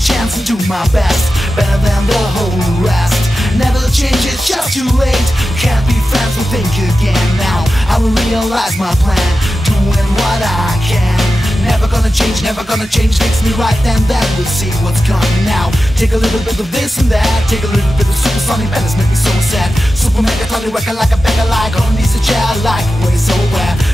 Chance and do my best, better than the whole rest. Never change, it's just too late. Can't be friends, we'll think again. Now I will realize my plan, doing what I can. Never gonna change, never gonna change. Fix me right then, then we'll see what's coming now. Take a little bit of this and that, take a little bit of supersonic balance, make me so sad. Super mega totally record like a beggar, like on these a chair, like way so.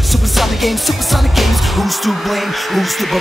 Supersonic games, supersonic games. Who's to blame? Who's to blame?